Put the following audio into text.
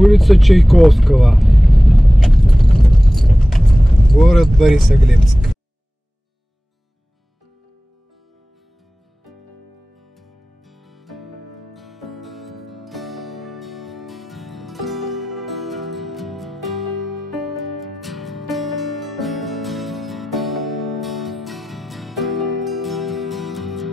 Улица Чайковского. Город Борисоглебск.